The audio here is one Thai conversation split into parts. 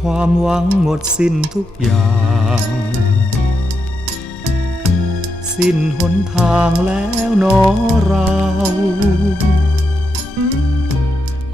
ความหวังหมดสิ้นทุกอย่าง สิ้นหนทางแล้วนอเรา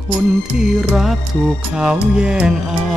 คนที่รักถูกเขาแย่งเอา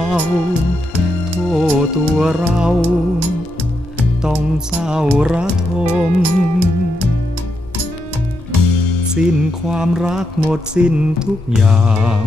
โทษตัวเรา ต้องเศร้าระทม สิ้นความรักหมดสิ้นทุกอย่าง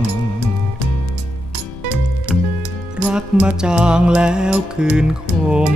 รักมาจางแล้วคืนคม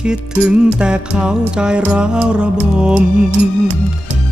คิดถึงแต่เขาใจร้าวระบม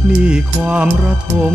นี่ความระทม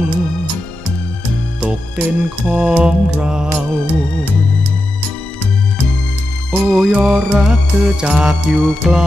ตกเป็นของเรา โอ้ยอรักเธอจากอยู่ไกล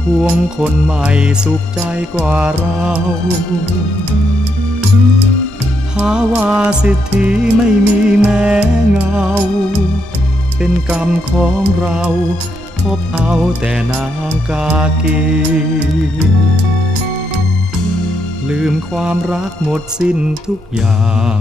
ควงคนใหม่สุขใจกว่าเรา หาวาสิทธิไม่มีแม้เงา เป็นกรรมของเรา พบเอาแต่นางกากี ลืมความรักหมดสิ้นทุกอย่าง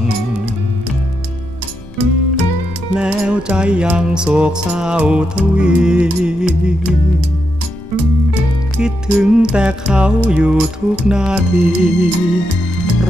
แล้วใจยังโศกเศร้าทวี คิดถึงแต่เขาอยู่ทุกนาที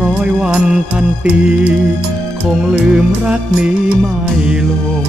ร้อยวันพันปี คงลืมรักนี้ไม่ลง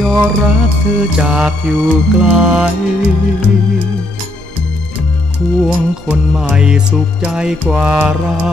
ยอรักเธอจากอยู่ไกล ควงคนใหม่สุขใจกว่าเรา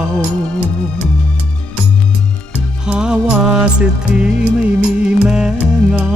หาว่าเศรษฐีไม่มีแม้เงา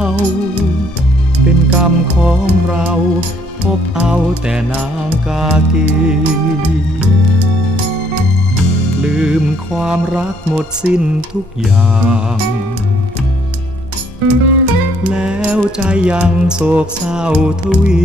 เป็นกรรมของเรา พบเอาแต่นางกากีลืมความรักหมดสิ้นทุกอย่าง แล้วใจยังโศกเศร้าทวี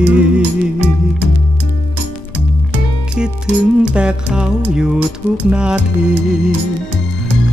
คิดถึงแต่เขาอยู่ทุกนาที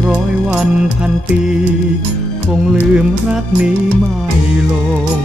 ร้อยวันพันปี คงลืมรักนี้ไม่ลง